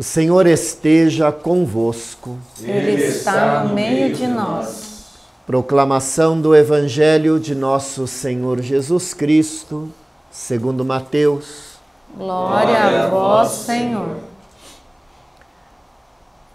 O Senhor esteja convosco. Ele está no meio de nós. Proclamação do Evangelho de nosso Senhor Jesus Cristo, segundo Mateus. Glória a vós, Senhor.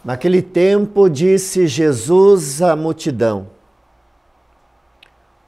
Naquele tempo disse Jesus à multidão: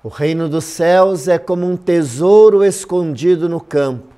O reino dos céus é como um tesouro escondido no campo.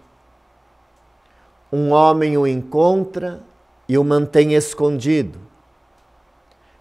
Um homem o encontra e o mantém escondido.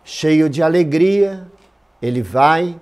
Cheio de alegria, ele vai,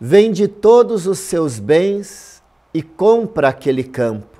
vende todos os seus bens e compra aquele campo.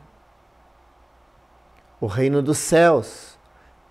O reino dos céus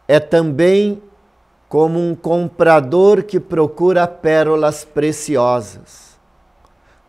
é também como um comprador que procura pérolas preciosas.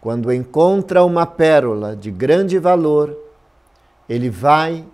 Quando encontra uma pérola de grande valor, ele vai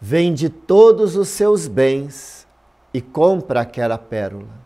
vende todos os seus bens e compra aquela pérola.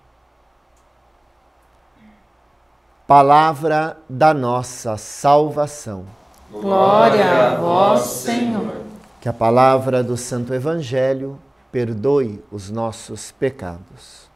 Palavra da nossa salvação. Glória a vós, Senhor. Que a palavra do Santo Evangelho perdoe os nossos pecados.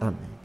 Amém.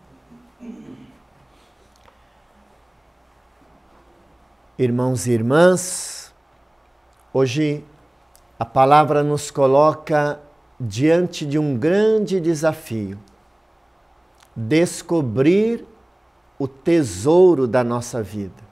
Irmãos e irmãs, hoje a palavra nos coloca diante de um grande desafio: descobrir o tesouro da nossa vida.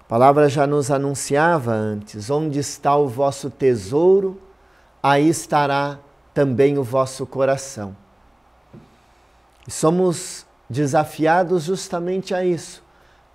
A palavra já nos anunciava antes: onde está o vosso tesouro, aí estará também o vosso coração. E somos desafiados justamente a isso,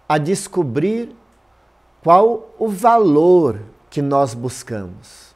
a descobrir qual o valor que nós buscamos.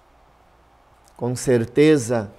Com certeza,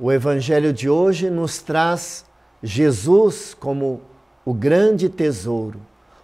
o Evangelho de hoje nos traz Jesus como o grande tesouro,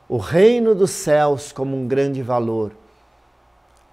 o reino dos céus como um grande valor.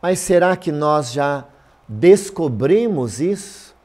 Mas será que nós já descobrimos isso?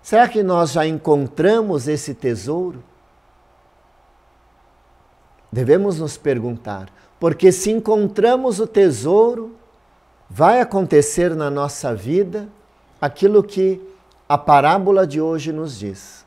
Será que nós já encontramos esse tesouro? Devemos nos perguntar, porque se encontramos o tesouro, vai acontecer na nossa vida aquilo que a parábola de hoje nos diz.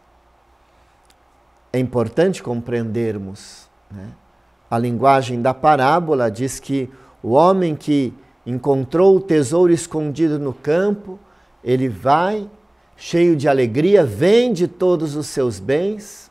É importante compreendermos. Né? A linguagem da parábola diz que o homem que encontrou o tesouro escondido no campo, ele vai, cheio de alegria, vende todos os seus bens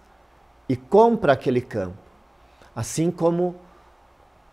e compra aquele campo. Assim como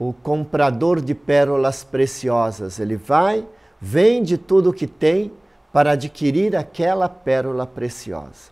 o comprador de pérolas preciosas. Ele vai, vende tudo o que tem para adquirir aquela pérola preciosa.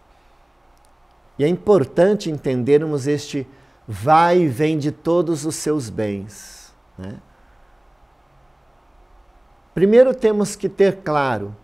E é importante entendermos este vai e vende todos os seus bens. Né? Primeiro temos que ter claro: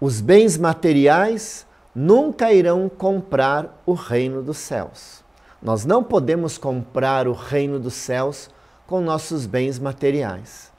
os bens materiais nunca irão comprar o reino dos céus. Nós não podemos comprar o reino dos céus com nossos bens materiais.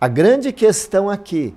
A grande questão aqui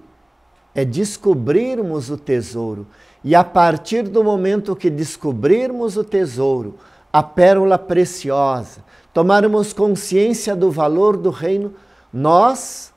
é descobrirmos o tesouro. E a partir do momento que descobrirmos o tesouro, a pérola preciosa, tomarmos consciência do valor do reino, nós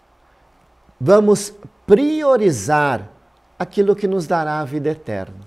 vamos priorizar aquilo que nos dará a vida eterna,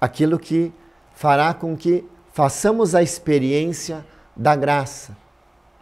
aquilo que fará com que façamos a experiência da graça,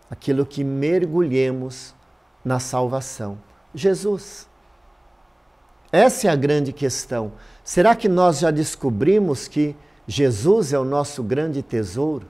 aquilo que mergulhemos na salvação. Jesus. Essa é a grande questão. Será que nós já descobrimos que Jesus é o nosso grande tesouro?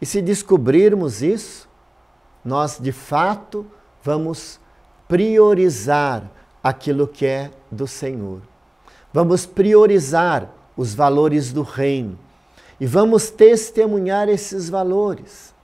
E se descobrirmos isso, nós de fato vamos priorizar aquilo que é do Senhor. Vamos priorizar os valores do reino e vamos testemunhar esses valores.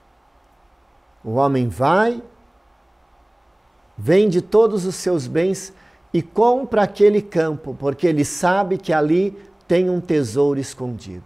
O homem vai, vende todos os seus bens e compra aquele campo, porque ele sabe que ali tem um tesouro escondido.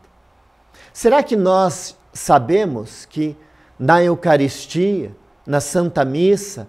Será que nós sabemos que na Eucaristia, na Santa Missa,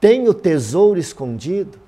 tem o tesouro escondido?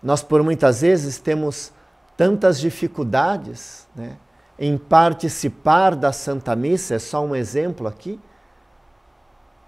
Nós, por muitas vezes, temos tantas dificuldades né, em participar da Santa Missa, é só um exemplo aqui.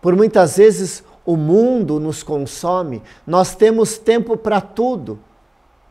Por muitas vezes o mundo nos consome, nós temos tempo para tudo,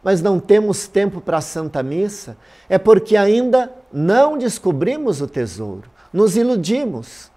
mas não temos tempo para a Santa Missa, é porque ainda não descobrimos o tesouro, nos iludimos.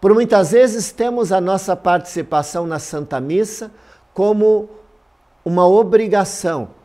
Por muitas vezes temos a nossa participação na Santa Missa como uma obrigação.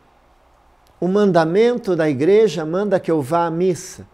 O mandamento da igreja manda que eu vá à missa.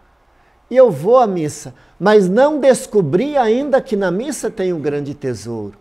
E eu vou à missa, mas não descobri ainda que na missa tem um grande tesouro.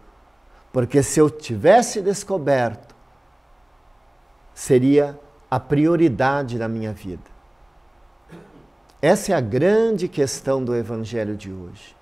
Porque se eu tivesse descoberto, seria a prioridade da minha vida. Essa é a grande questão do evangelho de hoje.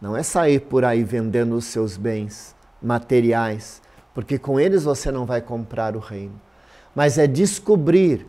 Não é sair por aí vendendo os seus bens materiais, porque com eles você não vai comprar o reino. Mas é descobrir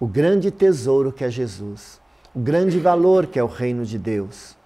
o grande tesouro que é Jesus, o grande valor que é o reino de Deus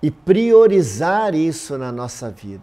e priorizar isso na nossa vida.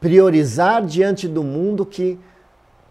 Priorizar diante do mundo que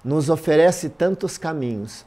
nos oferece tantos caminhos.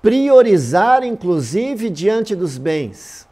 Priorizar, inclusive, diante dos bens,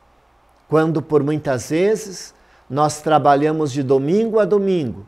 quando por muitas vezes nós trabalhamos de domingo a domingo,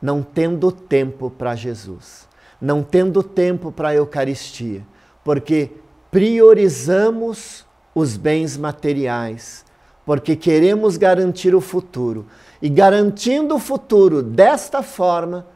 não tendo tempo para Jesus, não tendo tempo para a Eucaristia, porque priorizamos os bens materiais, porque queremos garantir o futuro. E garantindo o futuro desta forma,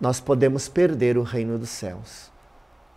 nós podemos perder o reino dos céus,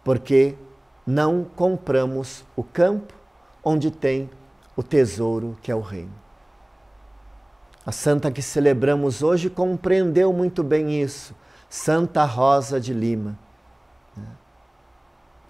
porque não compramos o campo onde tem o tesouro que é o reino. A santa que celebramos hoje compreendeu muito bem isso, Santa Rosa de Lima.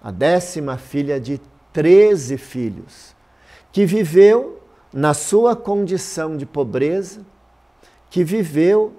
A décima filha de treze filhos, que viveu na sua condição de pobreza, que viveu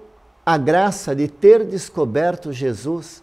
a graça de ter descoberto Jesus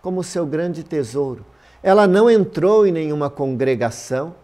como seu grande tesouro. Ela não entrou em nenhuma congregação,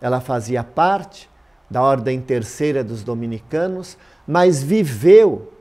ela fazia parte da ordem terceira dos dominicanos, mas viveu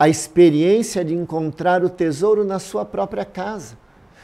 a experiência de encontrar o tesouro na sua própria casa,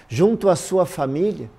junto à sua família.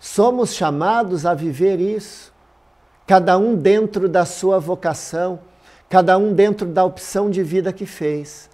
Somos chamados a viver isso, cada um dentro da sua vocação, cada um dentro da opção de vida que fez.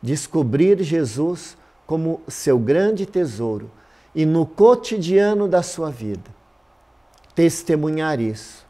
Descobrir Jesus como seu grande tesouro e no cotidiano da sua vida, testemunhar isso,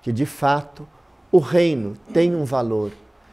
que de fato o reino tem um valor.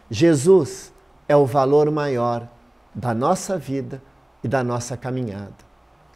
Jesus é o valor maior da nossa vida e da nossa caminhada.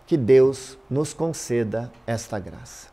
Que Deus nos conceda esta graça.